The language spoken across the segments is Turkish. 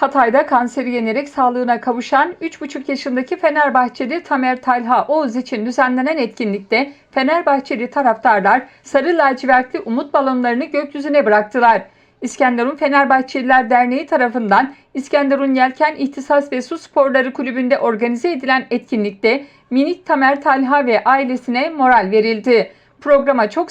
Hatay'da kanseri yenerek sağlığına kavuşan 3,5 yaşındaki Fenerbahçeli Tamer Talha Oğuz için düzenlenen etkinlikte Fenerbahçeli taraftarlar sarı lacivertli umut balonlarını gökyüzüne bıraktılar. İskenderun Fenerbahçeliler Derneği tarafından İskenderun Yelken İhtisas ve Su Sporları Kulübü'nde organize edilen etkinlikte minik Tamer Talha ve ailesine moral verildi. Programa çok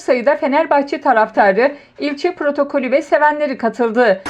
sayıda Fenerbahçe taraftarı, ilçe protokolü ve sevenleri katıldı.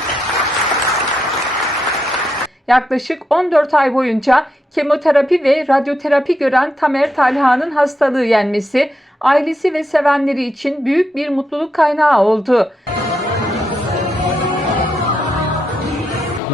Yaklaşık 14 ay boyunca kemoterapi ve radyoterapi gören Tamer Talha'nın hastalığı yenmesi ailesi ve sevenleri için büyük bir mutluluk kaynağı oldu.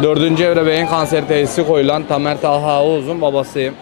Dördüncü evre beyin kanseri teşhisi koyulan Tamer Talha Oğuz'un babasıyım.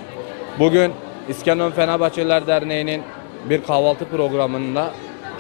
Bugün İskenderun Fenerbahçeliler Derneği'nin bir kahvaltı programında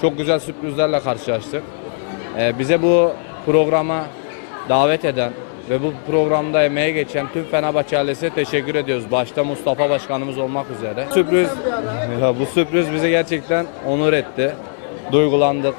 çok güzel sürprizlerle karşılaştık. Ee, bize bu programa davet eden ve bu programda emeğe geçen tüm Fenerbahçe ailesine teşekkür ediyoruz. Başta Mustafa Başkanımız olmak üzere. Sürpriz, ya bu sürpriz bizi gerçekten onur etti. Duygulandık.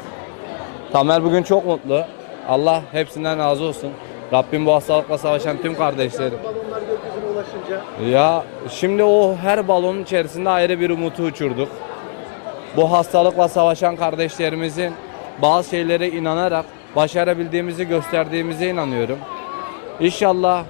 Tamer bugün çok mutlu. Allah hepsinden razı olsun. Rabbim bu hastalıkla savaşan tüm kardeşlerim. Ya şimdi o her balonun içerisinde ayrı bir umutu uçurduk. Bu hastalıkla savaşan kardeşlerimizin bazı şeylere inanarak başarabildiğimizi gösterdiğimize inanıyorum. İnşallah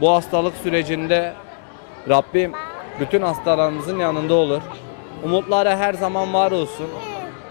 bu hastalık sürecinde Rabbim bütün hastalarımızın yanında olur. Umutları her zaman var olsun.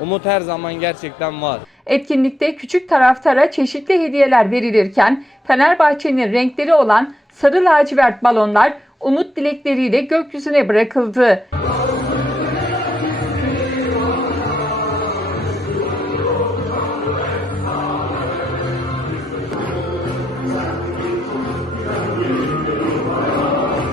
Umut her zaman gerçekten var. Etkinlikte küçük taraftara çeşitli hediyeler verilirken Fenerbahçe'nin renkleri olan sarı lacivert balonlar umut dilekleriyle gökyüzüne bırakıldı.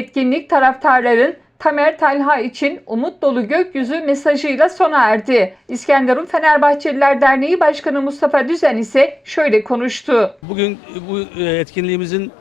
Etkinlik taraftarların Tamer Talha için umut dolu gökyüzü mesajıyla sona erdi. İskenderun Fenerbahçeliler Derneği Başkanı Mustafa Düzen ise şöyle konuştu. Bugün bu e, etkinliğimizin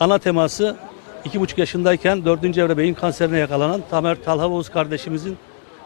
ana teması 2,5 yaşındayken 4. evre beyin kanserine yakalanan Tamer Talha Oğuz kardeşimizin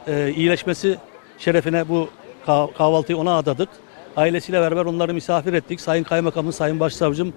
e, iyileşmesi şerefine bu kah- kahvaltıyı ona adadık. Ailesiyle beraber onları misafir ettik. Sayın Kaymakamım, Sayın Başsavcım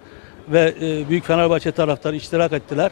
ve e, Büyük Fenerbahçe taraftarı iştirak ettiler.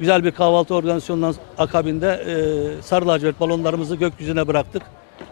Güzel bir kahvaltı organizasyonundan akabinde e, sarı lacivert balonlarımızı gökyüzüne bıraktık.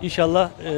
İnşallah e,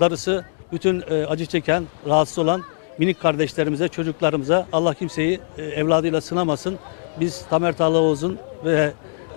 darısı bütün e, acı çeken, rahatsız olan minik kardeşlerimize, çocuklarımıza Allah kimseyi e, evladıyla sınamasın. Biz Tamer Tağlaoğuz'un ve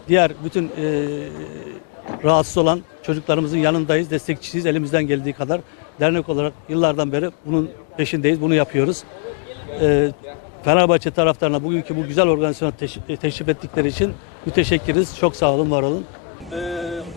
diğer bütün e, rahatsız olan çocuklarımızın yanındayız, destekçisiyiz elimizden geldiği kadar. Dernek olarak yıllardan beri bunun peşindeyiz, bunu yapıyoruz. E, Fenerbahçe taraftarına bugünkü bu güzel organizasyona teş- e, teşrif ettikleri için müteşekkiriz. Çok sağ olun, var olun. Ee,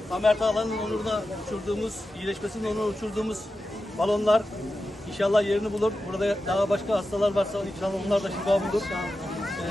Tamer Tağlan'ın onuruna uçurduğumuz, iyileşmesinin onuruna uçurduğumuz balonlar inşallah yerini bulur. Burada daha başka hastalar varsa inşallah onlar da şifa bulur. Ee,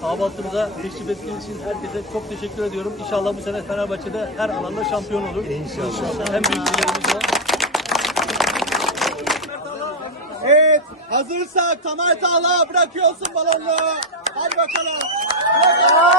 kahvaltımıza teşrif ettiğiniz için herkese çok teşekkür ediyorum. İnşallah bu sene Fenerbahçe'de her alanda şampiyon olur. İnşallah. En büyük dileğimiz o. Evet hazırsak Tamer Tağla bırakıyorsun balonu. Hadi bakalım. Bırak